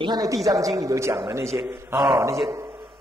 你看那《地藏经》里头讲的那些啊，那些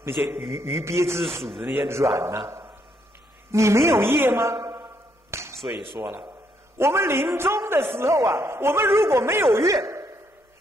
那些鱼鱼鳖之属的那些卵呢，你没有业吗？所以说了，我们临终的时候啊，我们如果没有愿，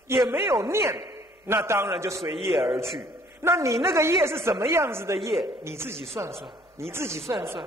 也没有念，那当然就随业而去。那你那个业是什么样子的业？你自己算算，你自己算算。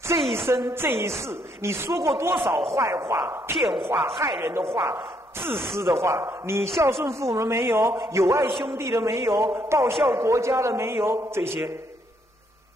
这一生这一世，你说过多少坏话、骗话、害人的话？自私的话，你孝顺父母没有？有爱兄弟了没有？报效国家了没有？这些，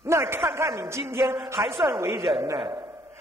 那看看你今天还算为人呢，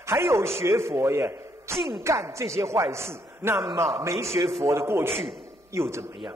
还有学佛耶，净干这些坏事。那么没学佛的过去又怎么样？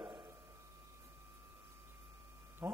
哦，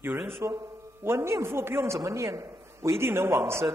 有人说我念佛不用怎么念，我一定能往生。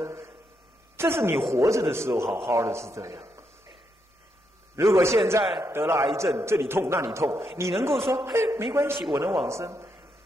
这是你活着的时候好好的是这样。如果现在得了癌症，这里痛那里痛，你能够说嘿没关系，我能往生，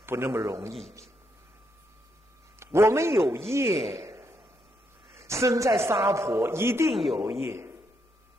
不那么容易。我们有业，生在沙婆一定有业，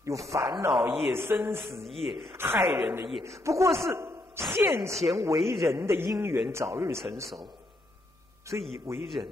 有烦恼业、生死业、害人的业，不过是现前为人的因缘早日成熟，所以为人，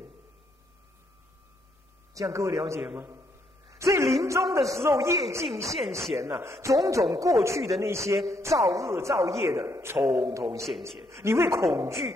这样各位了解吗？所以临终的时候，业尽现前呐，种种过去的那些造恶造业的，通通现前。你会恐惧，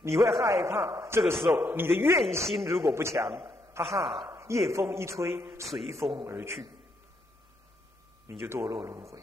你会害怕。这个时候，你的愿心如果不强，哈哈，夜风一吹，随风而去，你就堕落轮回。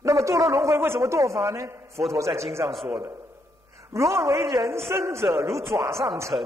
那么堕落轮回为什么堕法呢？佛陀在经上说的：若为人生者，如爪上尘；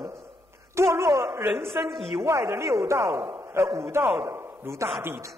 堕落人生以外的六道。呃，五道的如大地土，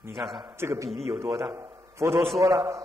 你看看这个比例有多大？佛陀说了，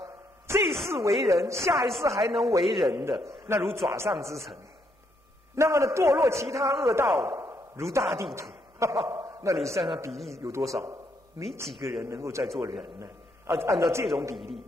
这一世为人，下一世还能为人的，那如爪上之尘。那么呢，堕落其他恶道如大地土，那你算算比例有多少？没几个人能够再做人呢？啊，按照这种比例，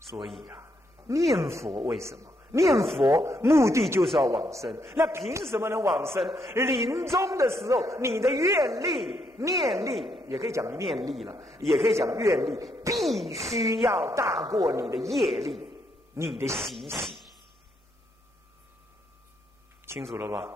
所以啊，念佛为什么？念佛目的就是要往生，那凭什么能往生？临终的时候，你的愿力、念力，也可以讲念力了，也可以讲愿力，必须要大过你的业力、你的习气。清楚了吧？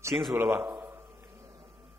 清楚了吧？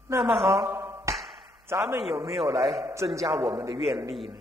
那么好，咱们有没有来增加我们的愿力呢？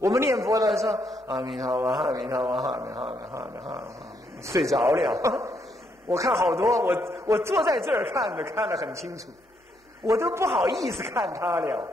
我们念佛的时候，阿弥陀佛，阿弥陀佛，阿弥陀佛，阿弥陀佛，睡着了。我看好多，我我坐在这儿看的，看得很清楚，我都不好意思看他了，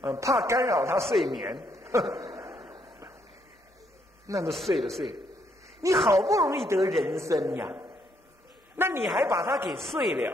嗯，怕干扰他睡眠。那么睡了睡，你好不容易得人生呀，那你还把他给睡了，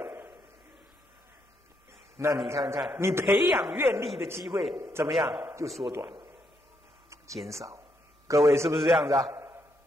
那你看看，你培养愿力的机会怎么样？就缩短。减少，各位是不是这样子啊？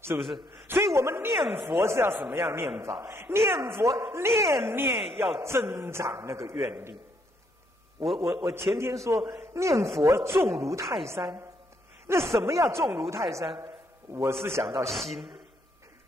是不是？所以我们念佛是要什么样念法？念佛念念要增长那个愿力。我我我前天说念佛重如泰山，那什么要重如泰山？我是想到心，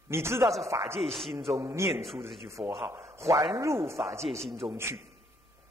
你知道是法界心中念出的这句佛号，还入法界心中去，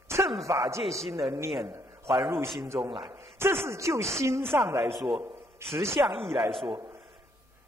趁法界心而念，还入心中来。这是就心上来说。实相义来说，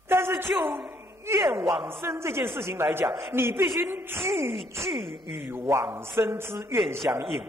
但是就愿往生这件事情来讲，你必须句句与往生之愿相应，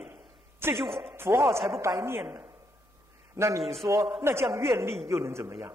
这句佛号才不白念呢。那你说，那这样愿力又能怎么样？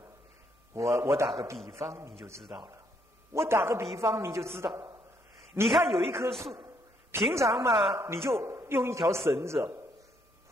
我我打个比方，你就知道了。我打个比方，你就知道。你看有一棵树，平常嘛，你就用一条绳子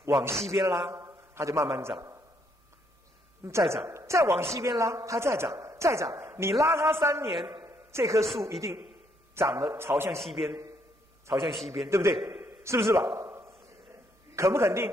往西边拉，它就慢慢长。再长，再往西边拉，它再长，再长。你拉它三年，这棵树一定长得朝向西边，朝向西边，对不对？是不是吧？肯不肯定？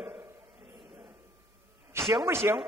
行不行？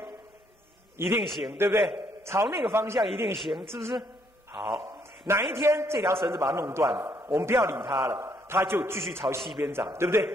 一定行，对不对？朝那个方向一定行，是不是？好，哪一天这条绳子把它弄断了，我们不要理它了，它就继续朝西边长，对不对？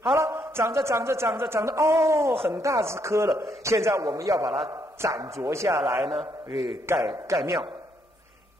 好了，长着长着长着长着，哦，很大只棵了。现在我们要把它。斩着下来呢，呃，盖盖庙。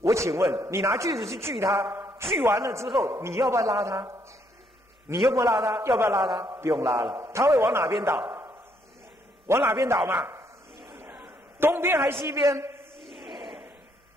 我请问你拿锯子去锯它，锯完了之后，你要不要拉它？你要不要拉它？要不要拉它？不用拉了。它会往哪边倒？往哪边倒嘛？东边还西边？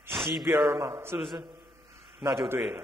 西边嘛，是不是？那就对了。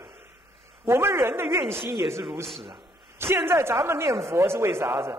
我们人的愿心也是如此啊。现在咱们念佛是为啥子？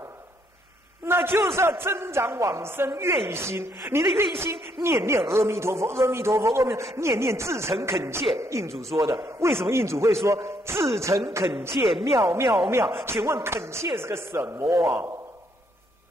那就是要增长往生愿心。你的愿心念念阿弥陀佛，阿弥陀佛，阿弥念念至诚恳切。印主说的，为什么印主会说至诚恳切妙妙妙？请问恳切是个什么啊？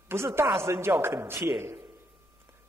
不是大声叫恳切，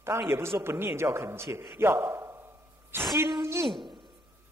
当然也不是说不念叫恳切，要心意、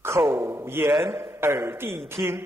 口言、耳谛听，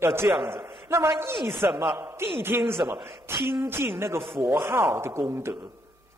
要这样子。那么意什么？谛听什么？听进那个佛号的功德，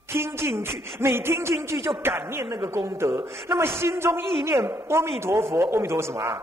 听进去，每听进去就感念那个功德。那么心中意念阿弥陀佛，阿弥陀什么啊？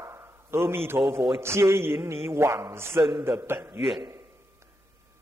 阿弥陀佛接引你往生的本愿。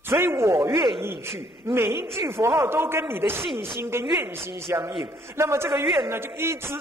所以我愿意去，每一句佛号都跟你的信心跟愿心相应。那么这个愿呢，就一直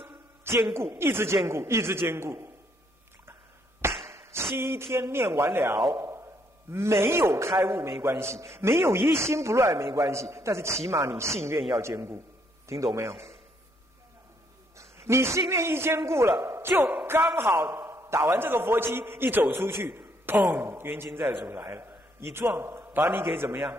坚固，一直坚固，一直坚固。七天念完了。没有开悟没关系，没有一心不乱没关系，但是起码你信愿要坚固，听懂没有？你信愿一坚固了，就刚好打完这个佛七，一走出去，砰，冤亲债主来了，一撞把你给怎么样？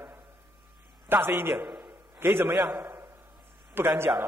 大声一点，给怎么样？不敢讲啊，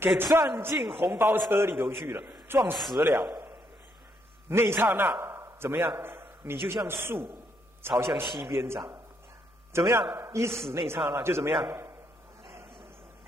给撞进红包车里头去了，撞死了。那一刹那怎么样？你就像树朝向西边长，怎么样？一死那刹那就怎么样？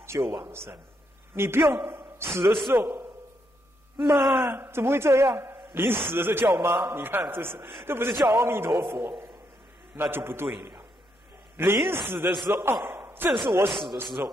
就往生。你不用死的时候，妈怎么会这样？临死的时候叫妈，你看这是这不是叫阿弥陀佛，那就不对了。临死的时候，哦，正是我死的时候，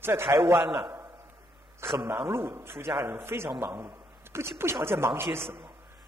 在台湾呢，很忙碌，出家人非常忙碌。不不晓得在忙些什么，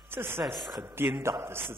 这实在是很颠倒的事。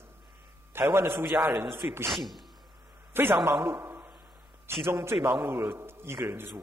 台湾的出家人最不幸，非常忙碌，其中最忙碌的一个人就是我。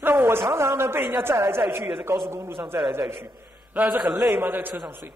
那么我常常呢被人家载来载去，在高速公路上载来载去，那是很累吗？在车上睡，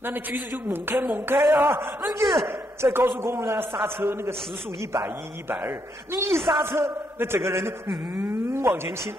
那那居士就猛开猛开啊！那个在高速公路上刹车，那个时速一百一、一百二，你一刹车，那整个人就嗯往前倾。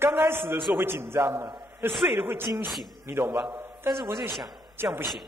刚开始的时候会紧张啊。那睡了会惊醒，你懂吧？但是我在想，这样不行，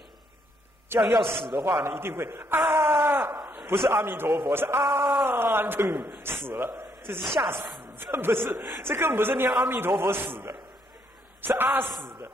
这样要死的话呢，一定会啊，不是阿弥陀佛，是啊，砰，死了，这是吓死，这不是，这根本不是念阿弥陀佛死的，是阿死的，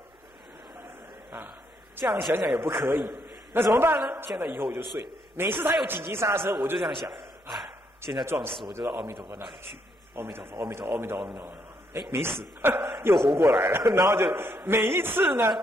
啊，这样想想也不可以，那怎么办呢？现在以后我就睡，每次他有紧急刹车，我就这样想，哎，现在撞死我就到阿弥陀佛那里去，阿弥陀佛，阿弥陀，阿弥陀，阿弥陀。哎，没死，又活过来了。然后就每一次呢，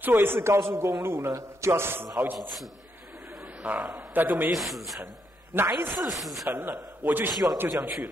坐一次高速公路呢，就要死好几次，啊，但都没死成。哪一次死成了，我就希望就这样去了。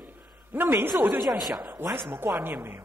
那每一次我就这样想，我还什么挂念没有？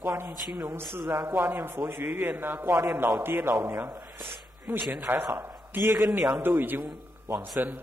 挂念青龙寺啊，挂念佛学院呐，挂念老爹老娘。目前还好，爹跟娘都已经往生了。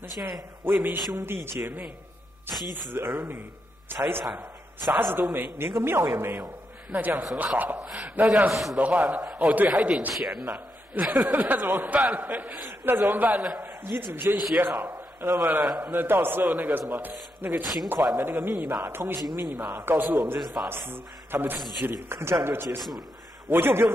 那现在我也没兄弟姐妹、妻子儿女、财产。啥子都没，连个庙也没有，那这样很好。那这样死的话呢？哦，对，还有点钱呢，那怎么办呢？那怎么办呢？遗嘱先写好，那么呢？那到时候那个什么，那个请款的那个密码、通行密码，告诉我们这是法师，他们自己去领，这样就结束了。我就不用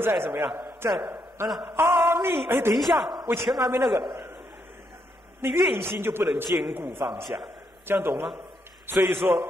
再怎么样，再完了阿弥，哎，等一下，我钱还没那个，那愿心就不能兼顾放下，这样懂吗？所以说。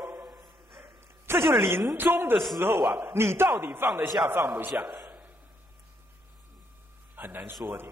这就临终的时候啊，你到底放得下放不下，很难说的，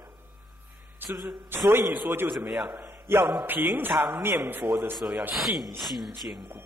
是不是？所以说就怎么样，要平常念佛的时候要信心坚固，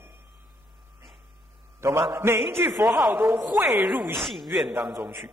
懂吗？每一句佛号都汇入信愿当中去，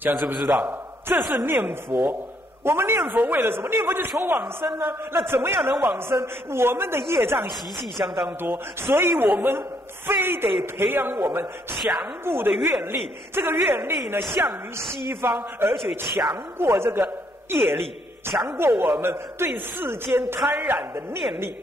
这样知不知道？这是念佛。我们念佛为了什么？念佛就求往生呢？那怎么样能往生？我们的业障习气相当多，所以我们非得培养我们强固的愿力。这个愿力呢，向于西方，而且强过这个业力，强过我们对世间贪染的念力。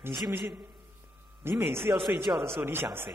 你信不信？你每次要睡觉的时候，你想谁？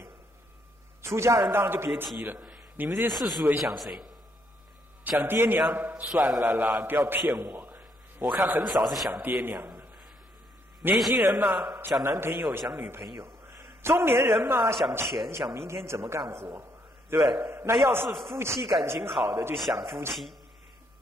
出家人当然就别提了。你们这些世俗人想谁？想爹娘，算了啦，不要骗我。我看很少是想爹娘，年轻人嘛，想男朋友，想女朋友；中年人嘛，想钱，想明天怎么干活，对不对？那要是夫妻感情好的，就想夫妻。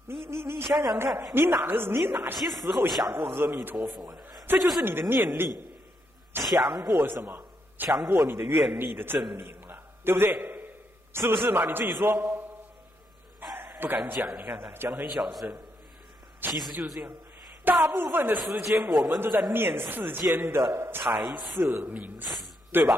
你你你想想看，你哪个你哪些时候想过阿弥陀佛的？这就是你的念力强过什么？强过你的愿力的证明了，对不对？是不是嘛？你自己说。不敢讲，你看看，讲的很小声，其实就是这样。大部分的时间，我们都在念世间的财色名食，对吧？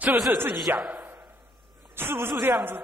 是不是？自己讲，是不是这样子？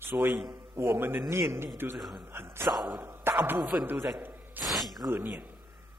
所以，我们的念力都是很很糟的，大部分都在起恶念。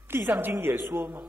地藏经也说嘛。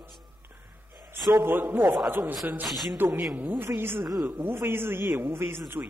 娑婆末法众生起心动念，无非是恶，无非是业，无非是罪，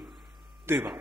对吧？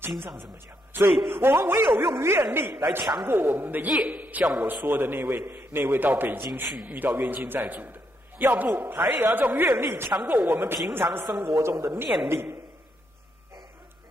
经上这么讲，所以我们唯有用愿力来强过我们的业。像我说的那位，那位到北京去遇到冤亲债主的，要不还要用愿力强过我们平常生活中的念力，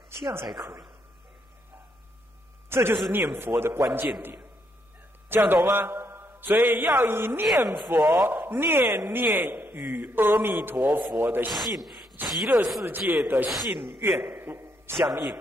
这样才可以。这就是念佛的关键点，这样懂吗？所以要以念佛念念与阿弥陀佛的信极乐世界的信愿相应，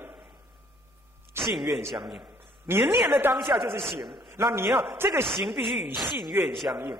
信愿相应。你念的当下就是行，那你要这个行必须与信愿相应。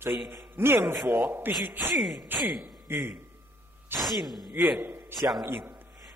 所以念佛必须句句与信愿相应。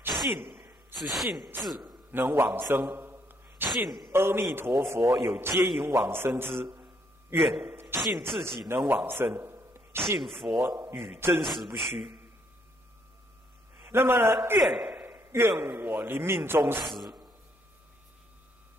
信是信自能往生。信阿弥陀佛有接引往生之愿，信自己能往生，信佛与真实不虚。那么呢，愿愿我临命终时，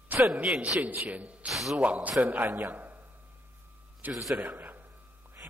正念现前，直往生安养，就是这两样。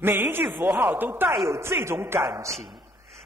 每一句佛号都带有这种感情。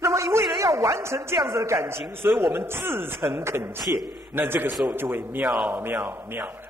那么，为了要完成这样子的感情，所以我们自诚恳切，那这个时候就会妙妙妙了。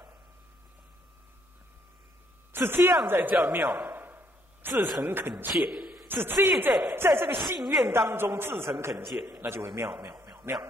是这样在叫妙，自诚恳切，是这在在这个信愿当中自诚恳切，那就会妙妙妙妙。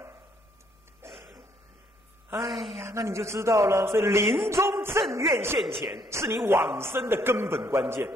哎呀，那你就知道了。所以临终正愿现前，是你往生的根本关键。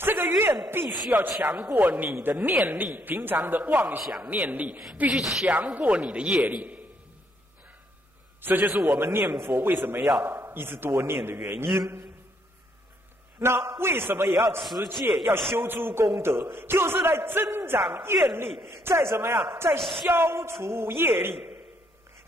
这个愿必须要强过你的念力，平常的妄想念力必须强过你的业力。这就是我们念佛为什么要一直多念的原因。那为什么也要持戒，要修诸功德，就是来增长愿力，在什么呀？在消除业力，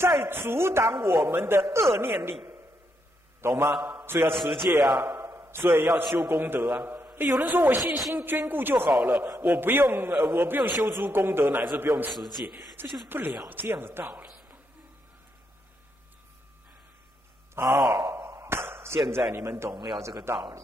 在阻挡我们的恶念力，懂吗？所以要持戒啊，所以要修功德啊。有人说我信心眷顾就好了，我不用，我不用修诸功德，乃至不用持戒，这就是不了这样的道理。哦，现在你们懂了这个道理。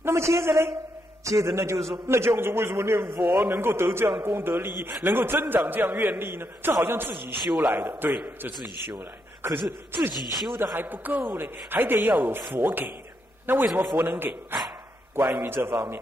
那么接着嘞，接着那就是说，那这样子为什么念佛能够得这样功德利益，能够增长这样愿力呢？这好像自己修来的，对，这自己修来，可是自己修的还不够嘞，还得要有佛给的。那为什么佛能给？哎。关于这方面，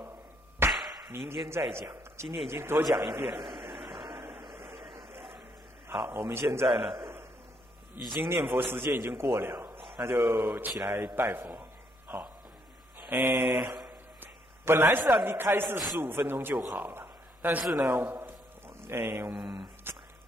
明天再讲。今天已经多讲一遍。好，我们现在呢，已经念佛时间已经过了，那就起来拜佛。好，嗯，本来是要离开是十五分钟就好了，但是呢，嗯，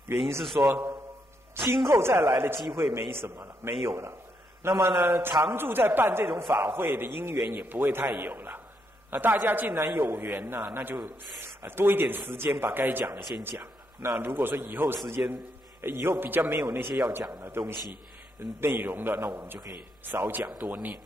原因是说，今后再来的机会没什么了，没有了。那么呢，常住在办这种法会的因缘也不会太有了。啊，大家既然有缘呐，那就啊多一点时间把该讲的先讲。那如果说以后时间，以后比较没有那些要讲的东西内容的，那我们就可以少讲多念。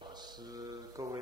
老师，各位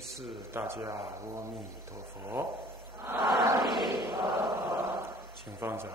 是，大家阿弥陀佛。阿弥陀佛。请放掌。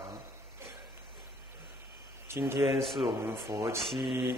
今天是我们佛期。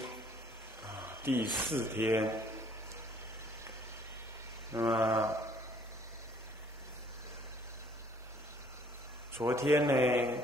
第四天，那么昨天呢，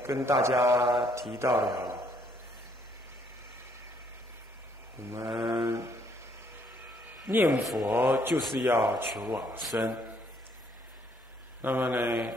跟大家提到了，我们念佛就是要求往生。那么呢，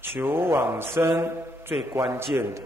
求往生最关键的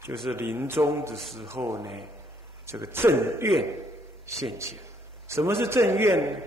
就是临终的时候呢，这个正愿现前。什么是正愿呢？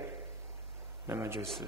那么就是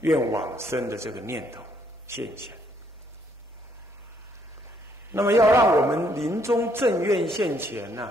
愿往生的这个念头现前。那么要让我们临终正愿现前呢？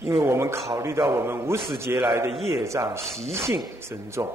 因为我们考虑到我们无始劫来的业障习性深重，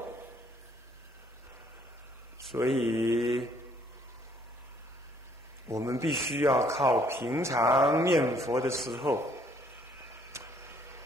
所以我们必须要靠平常念佛的时候，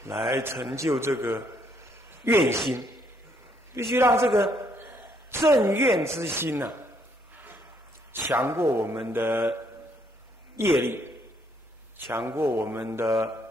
来成就这个愿心，必须让这个正愿之心呢，强过我们的业力，强过我们的。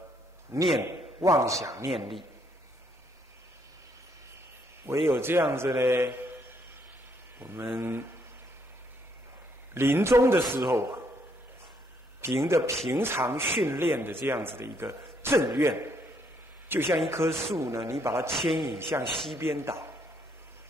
念妄想念力，唯有这样子呢，我们临终的时候啊，凭着平常训练的这样子的一个正愿，就像一棵树呢，你把它牵引向西边倒，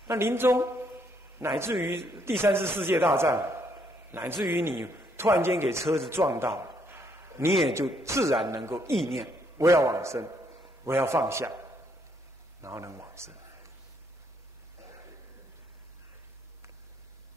那临终乃至于第三次世界大战，乃至于你突然间给车子撞到，你也就自然能够意念。我要往生，我要放下，然后能往生。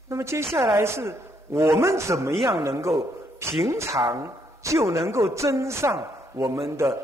那么接下来是我们怎么样能够平常就能够增上我们的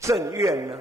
正愿呢？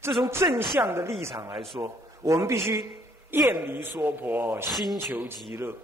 这从正向的立场来说，我们必须厌离娑婆，心求极乐。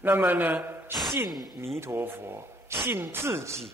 那么呢，信弥陀佛，信自己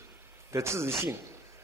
的自信，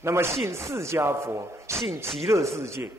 那么信释迦佛，信极乐世界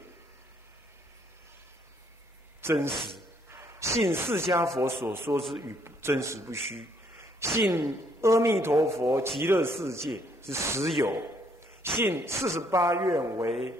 真实，信释迦佛所说之语真实不虚，信阿弥陀佛极乐世界是实有，信四十八愿为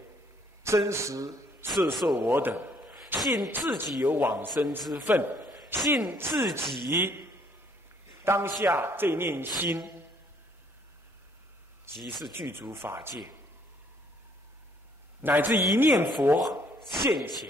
真实摄受我等，信自己有往生之分，信自己。当下这念心，即是具足法界，乃至一念佛现前，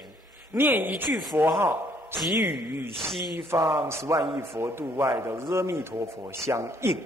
念一句佛号，即与西方十万亿佛度外的阿弥陀佛相应，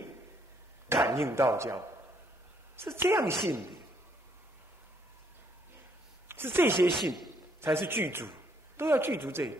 感应道交，是这样信的，是这些信才是具足，都要具足这，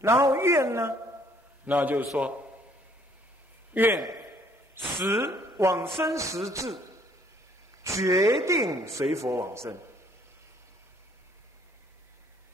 然后愿呢，那就是说。愿时往生时至，决定随佛往生，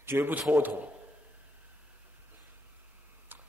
绝不蹉跎。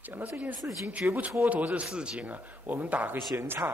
讲到这件事情，绝不蹉跎这事情啊，我们打个闲岔。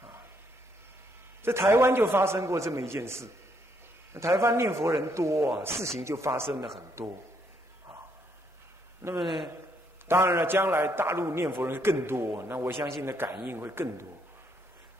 啊，在台湾就发生过这么一件事，台湾念佛人多啊，事情就发生了很多。啊，那么呢？当然了，将来大陆念佛人更多，那我相信的感应会更多。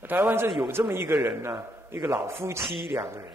台湾这有这么一个人呢，一个老夫妻两个人，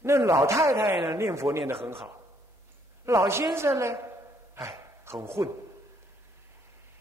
那老太太呢念佛念得很好，老先生呢，哎，很混，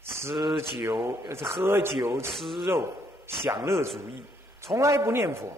吃酒、喝酒、吃肉，享乐主义，从来不念佛，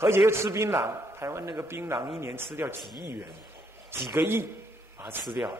而且又吃槟榔。台湾那个槟榔一年吃掉几亿元，几个亿，把它吃掉了。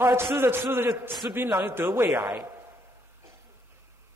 后来吃着吃着就吃槟榔，就得胃癌，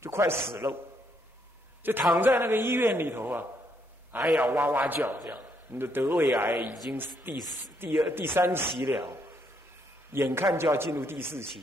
就快死了，就躺在那个医院里头啊，哎呀哇哇叫这样，你的得胃癌已经第四、第二、第三期了，眼看就要进入第四期，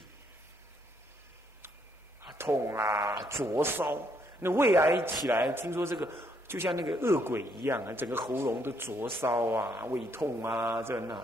啊痛啊，灼烧，那胃癌起来，听说这个就像那个恶鬼一样啊，整个喉咙都灼烧啊，胃痛啊，这那，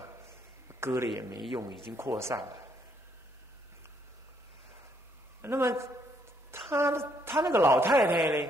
割了也没用，已经扩散了。那么，他他那个老太太呢，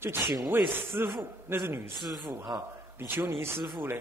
就请位师傅，那是女师傅哈，比丘尼师傅呢，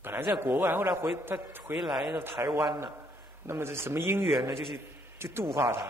本来在国外，后来回他回来到台湾了。那么这什么因缘呢？就是就度化他，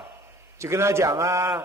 就跟他讲啊，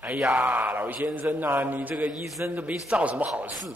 哎呀，老先生呐，你这个医生都没造什么好事，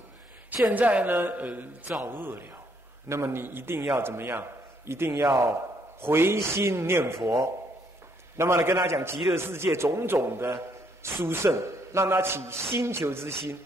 现在呢，呃，造恶了。那么你一定要怎么样？一定要回心念佛。那么呢，跟他讲极乐世界种种的殊胜，让他起心求之心。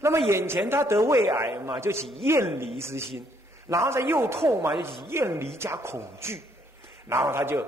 那么眼前他得胃癌嘛，就起厌离之心。然后再又痛嘛，就起厌离加恐惧，然后他就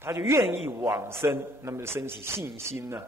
他就愿意往生，那么就升起信心呢。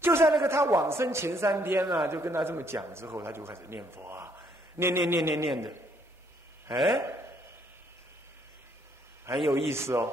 就在那个他往生前三天啊，就跟他这么讲之后，他就开始念佛啊，念念念念念的，哎，很有意思哦。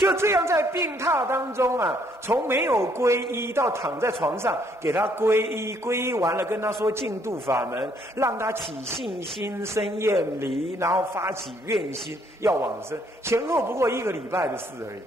就这样在病榻当中啊，从没有皈依到躺在床上给他皈依，皈依完了跟他说净度法门，让他起信心生厌离，然后发起愿心要往生，前后不过一个礼拜的事而已。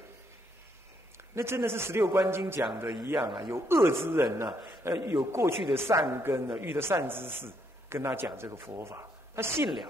那真的是十六观经讲的一样啊，有恶之人呢，呃，有过去的善根呢，遇的善知识，跟他讲这个佛法，他信了。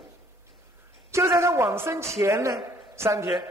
就在他往生前呢，三天。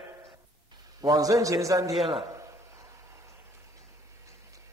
往生前三天了，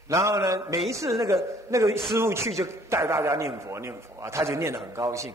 然后呢，每一次那个那个师傅去就带大家念佛念佛啊，他就念得很高兴。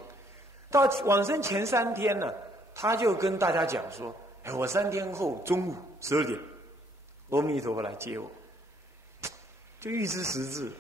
到往生前三天呢，他就跟大家讲说：“哎，我三天后中午十二点，阿弥陀佛来接我。”就预知时至，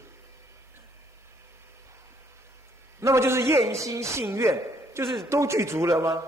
那么就是愿心信愿，就是都具足了吗？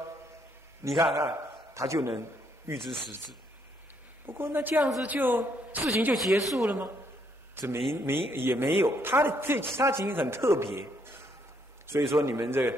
你看看，他就能预知时至。不过那这样子就事情就结束了吗？这没没也没有，他的这他情形很特别，所以说你们这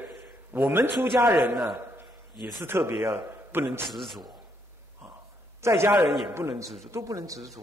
我们出家人呢也是特别啊，不能执着啊，在家人也不能执着，都不能执着。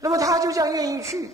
那么他就这样愿意去，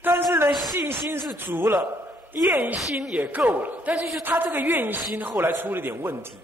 但是呢信心是足了，愿心也够了，但是就他这个愿心后来出了点问题。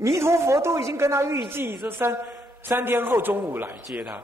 弥陀佛都已经跟他预计这三三天后中午来接他。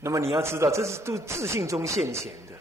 那么你要知道，这是都自信中现前的，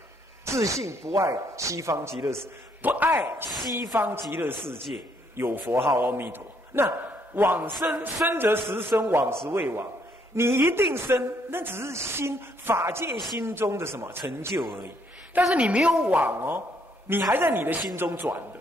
自信不爱西方极乐世，不爱西方极乐世界有佛号阿弥陀。那往生生则时生，往时未往。你一定生，那只是心法界心中的什么成就而已。但是你没有往哦。你还在你的心中转的，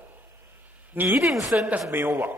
你一定生，但是没有往，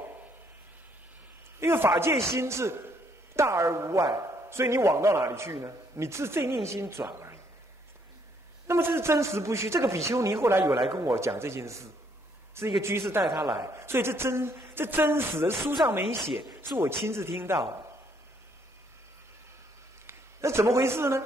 因为法界心是大而无外，所以你往到哪里去呢？你自这念心转而已。那么这是真实不虚。这个比丘尼后来有来跟我讲这件事，是一个居士带他来，所以这真这真实的书上没写，是我亲自听到的。那怎么回事呢？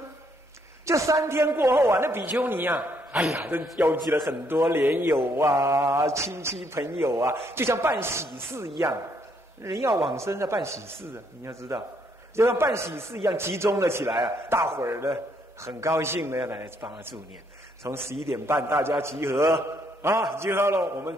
这三天过后啊，那比丘尼啊。哎呀，这邀集了很多莲友啊、亲戚朋友啊，就像办喜事一样。人要往生，在办喜事啊，你要知道，就像办喜事一样，集中了起来啊，大伙儿呢很高兴的要来帮他助念。从十一点半大家集合啊，集合了，我们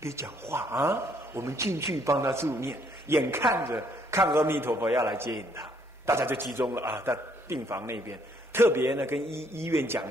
别讲话啊，我们进去帮他助念。眼看着看阿弥陀佛要来接引他，大家就集中了啊，在病房那边，特别呢跟医医院讲。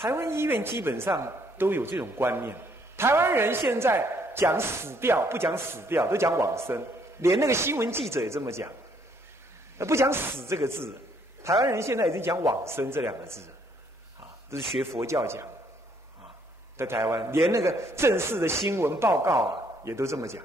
台湾医院基本上都有这种观念。台湾人现在讲死掉不讲死掉，都讲往生。连那个新闻记者也这么讲，不讲死这个字。台湾人现在已经讲往生这两个字，啊，这是学佛教讲，啊，在台湾连那个正式的新闻报告啊，也都这么讲，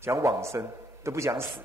讲往生都不讲死，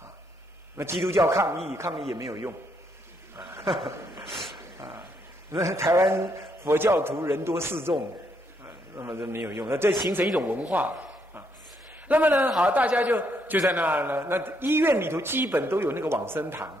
啊，那基督教抗议抗议也没有用，啊，那台湾。佛教徒人多势众，那么这没有用，那这形成一种文化啊。那么呢，好，大家就就在那儿呢。那医院里头基本都有那个往生堂，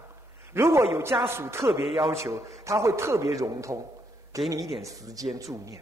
如果有家属特别要求，他会特别融通，给你一点时间助念，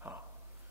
啊，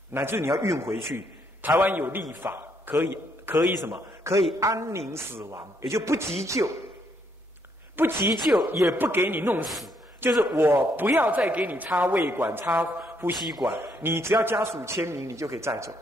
乃至你要运回去。台湾有立法，可以可以什么？可以安宁死亡，也就不急救，不急救也不给你弄死。就是我不要再给你插胃管、插呼吸管，你只要家属签名，你就可以再走，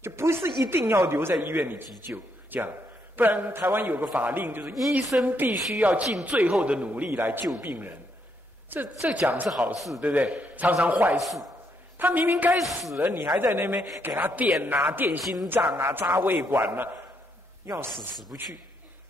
就不是一定要留在医院里急救这样。不然台湾有个法令，就是医生必须要尽最后的努力来救病人。这这讲是好事，对不对？常常坏事。他明明该死了，你还在那边给他电啊、电心脏啊、扎胃管啊，要死死不去，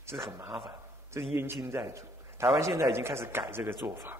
这是很麻烦，这是冤亲债主。台湾现在已经开始改这个做法。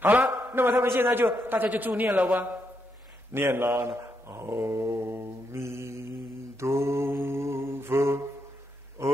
好了，那么他们现在就大家就助念了吧，念了阿弥陀佛，阿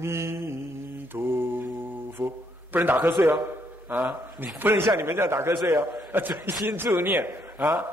弥陀佛，不能打瞌睡哦，啊，你 不能像你们这样打瞌睡哦，要 专心助念啊，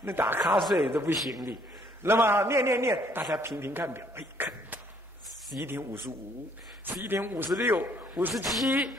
那打瞌睡都不行的。那么念念念，大家频频看表，哎，看十一点五十五，十一点五十六，五十七，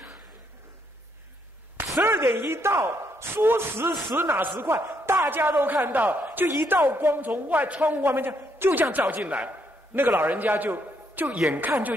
十二点一到，说时迟哪时快，大家都看到，就一道光从外窗户外面这样就这样照进来，那个老人家就就眼看就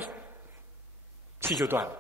气就断了，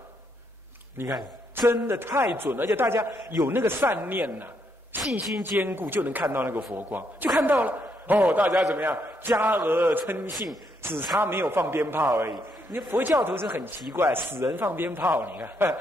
你看。真的太准了，而且大家有那个善念呐，信心坚固，就能看到那个佛光，就看到了。哦，大家怎么样？加额称信，只差没有放鞭炮而已。你佛教徒是很奇怪，死人放鞭炮，你看。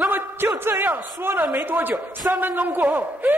那么就这样说了没多久，三分钟过后，哎，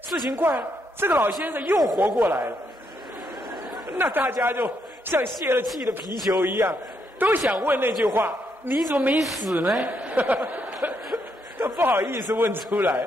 事情怪了，这个老先生又活过来了。那大家就像泄了气的皮球一样，都想问那句话：你怎么没死呢？他不好意思问出来，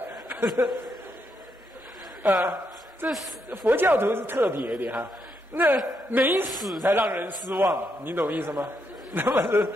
啊，这佛教徒是特别的哈，那没死才让人失望，你懂意思吗？那么是，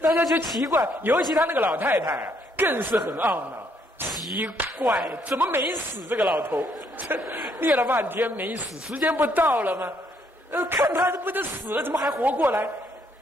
大家就奇怪，尤其他那个老太太啊，更是很懊恼，奇怪，怎么没死？这个老头，这 念了半天没死，时间不到了吗？呃，看他不就死了，怎么还活过来？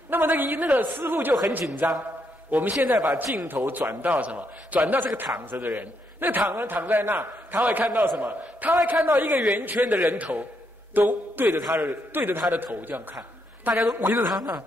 那么那个那个师傅就很紧张。我们现在把镜头转到什么？转到这个躺着的人，那躺着躺在那，他会看到什么？他会看到一个圆圈的人头，都对着他的对着他的头这样看，大家都围着他呢。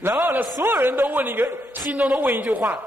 然后呢，所有人都问一个，心中都问一句话：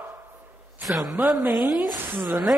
怎么没死呢？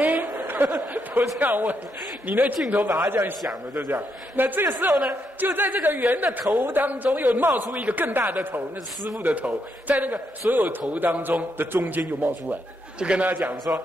都这样问，你那镜头把他这样想的，就这样。那这个时候呢，就在这个圆的头当中，又冒出一个更大的头，那是师傅的头，在那个所有头当中的中间又冒出来，就跟他讲说：“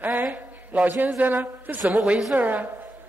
哎，老先生啊，这怎么回事啊？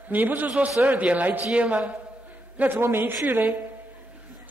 你不是说十二点来接吗？那怎么没去嘞？”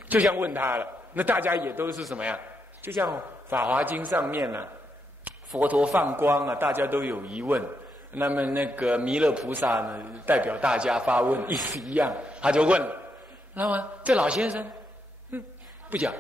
就像问他了。那大家也都是什么呀？就像《法华经》上面呢，佛陀放光啊，大家都有疑问。那么那个弥勒菩萨呢，代表大家发问，意思一样，他就问了。那么这老先生，嗯，不讲，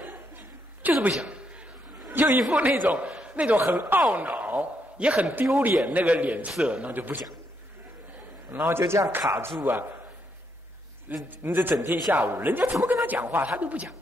就是不讲，又一副那种那种很懊恼，也很丢脸那个脸色，那就不讲。然后就这样卡住啊，你你这整天下午，人家怎么跟他讲话，他都不讲。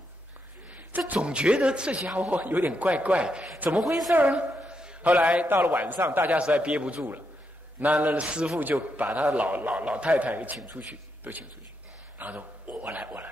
这总觉得这家伙有点怪怪，怎么回事呢？后来到了晚上，大家实在憋不住了。那那师傅就把他老老老太太给请出去，都请出去，然后说：“我我来我来。”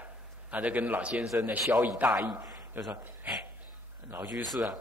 他就跟老先生呢小以大义，就说：“哎，老居士啊，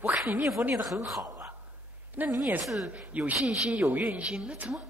我看你念佛念得很好啊，那你也是有信心有愿心，那怎么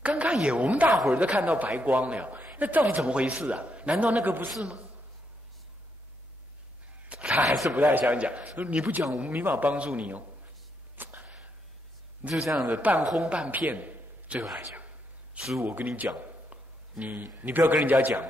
刚刚也我们大伙儿都看到白光了？那到底怎么回事啊？难道那个不是吗？” 他还是不太想讲，你不讲我们没办法帮助你哦。你就这样子半哄半骗，最后还讲：“师傅，我跟你讲，你你不要跟人家讲。”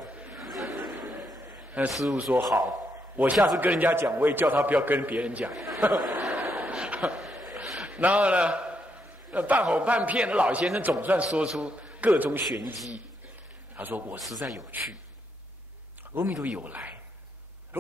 那师傅说：“好，我下次跟人家讲，我也叫他不要跟别人讲。”然后呢，半哄半骗的老先生总算说出各种玄机。他说：“我实在有趣，阿弥陀有来，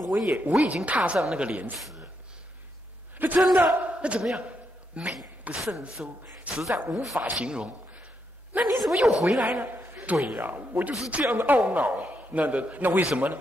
我也我已经踏上那个莲池，那真的那怎么样？美。”不胜收，实在无法形容。那你怎么又回来了？对呀，我就是这样的懊恼。那那那为什么呢？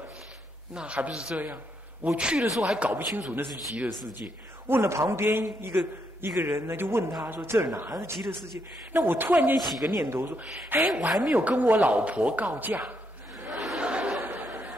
那还不是这样？我去的时候还搞不清楚那是极乐世界。问了旁边一个一个人呢，就问他说：“这哪是极乐世界？”那我突然间起个念头说：“哎，我还没有跟我老婆告假。”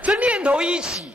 这念头一起，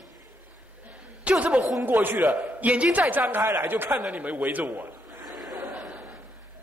就这么昏过去了。眼睛再张开来，就看着你们围着我了。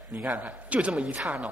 你看看，就这么一刹那，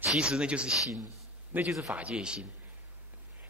其实那就是心，那就是法界心。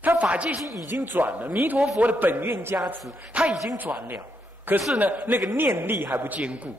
他法界心已经转了，弥陀佛的本愿加持，他已经转了。可是呢，那个念力还不坚固，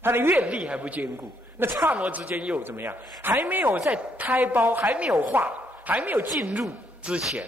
他的愿力还不坚固。那刹那之间又怎么样？还没有在胎胞还没有化，还没有进入之前，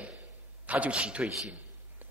他就起退心，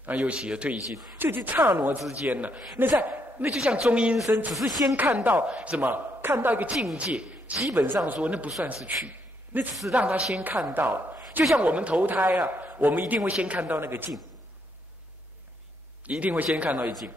啊，又起了退心。就这刹那之间呢，那在那就像中阴身，只是先看到什么？看到一个境界，基本上说那不算是去，那只是让他先看到。就像我们投胎啊，我们一定会先看到那个境，一定会先看到一境。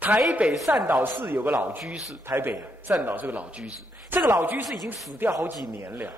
台北善导寺有个老居士，台北啊，善导是个老居士，这个老居士已经死掉好几年了。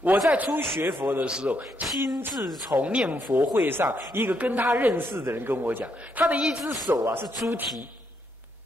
我在初学佛的时候，亲自从念佛会上一个跟他认识的人跟我讲，他的一只手啊是猪蹄，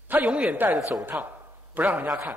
他永远戴着手套，不让人家看。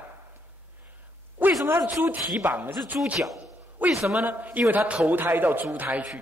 为什么他是猪蹄膀呢？是猪脚？为什么呢？因为他投胎到猪胎去，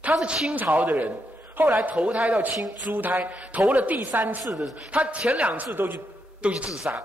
他是清朝的人，后来投胎到清猪胎，投了第三次的，他前两次都去都去自杀，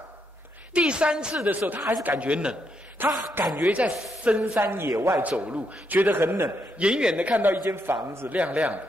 第三次的时候他还是感觉冷。他感觉在深山野外走路，觉得很冷。远远的看到一间房子亮亮的，